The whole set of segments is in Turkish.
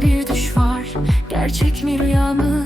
bir düş var. Gerçek mi rüya mı?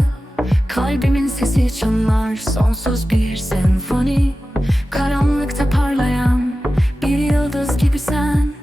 Kalbimin sesi çınlar. Sonsuz bir senfoni. Karanlıkta parlayan Bir yıldız gibi sen.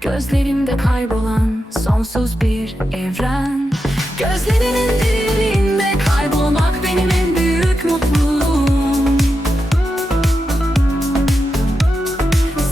Gözlerimde kaybolan Sonsuz bir evren. Gözlerinin derinliğinde Kaybolmak benim en büyük mutluluğum.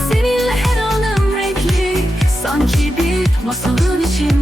Seninle her anım renkli. Sanki bir masalın içinde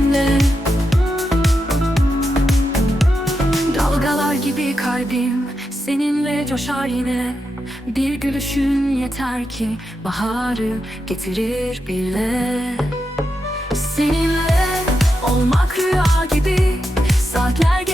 Dalgalar gibi kalbim Seninle coşar yine. Bir gülüşün yeter ki Baharı getirir bile Seninle olmak rüya gibi Saatler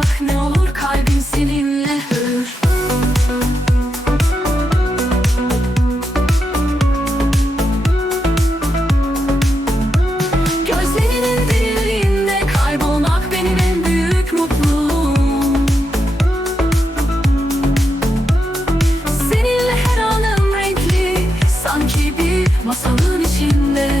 masalın içinde.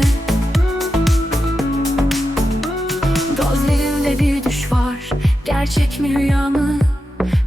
Gözlerimde bir düş var. Gerçek mi rüya mı?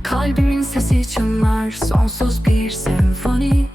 Kalbimin sesi çınlar. Sonsuz bir senfoni.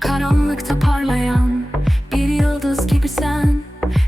Karanlıkta parlayan bir yıldız gibi sen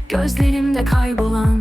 Gözlerimde kaybolan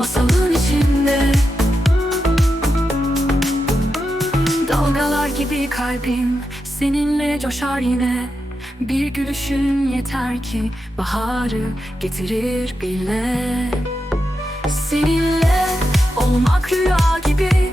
masalın içinde. Dalgalar gibi kalbim seninle coşar yine. Bir gülüşün yeter ki baharı getirir bile Seninle olmak rüya gibi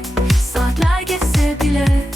Saatler geçse bile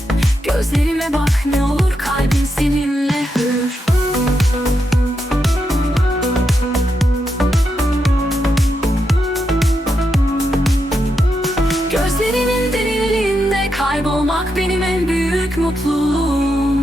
Gözlerime bak ne olur kalbim seninle. hür mutluluğum.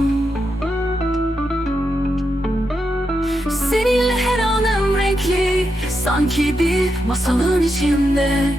Seninle her anım renkli sanki bir masalın içinde.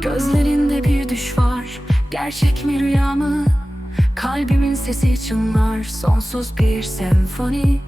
Gözlerinde bir düş var gerçek mi rüya mı? Kalbimin sesi çınlar sonsuz bir senfoni.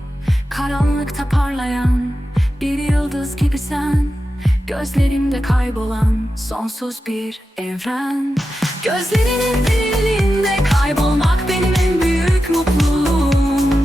Karanlıkta parlayan bir yıldız gibi sen. Gözlerimde kaybolan sonsuz bir evren Gözlerinin derinliğinde kaybolmak benim en büyük mutluluğum.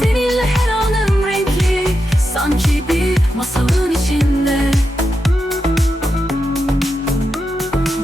Seninle her anım renkli sanki bir masalın içinde.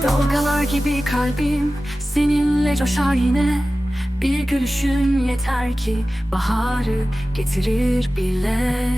Dalgalar gibi kalbim seninle coşar yine. Bir gülüşün yeter ki baharı getirir bile.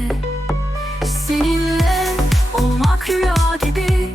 Seninle olmak rüya gibi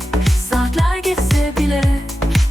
bile.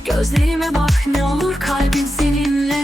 Gözlerime bak ne olur kalbim seninle.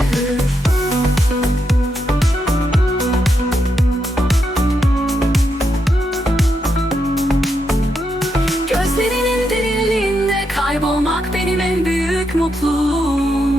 Gözlerinin derinliğinde kaybolmak benim en büyük mutluluğum.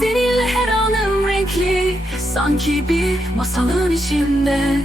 Seninle her anım renkli sanki bir masalın içinde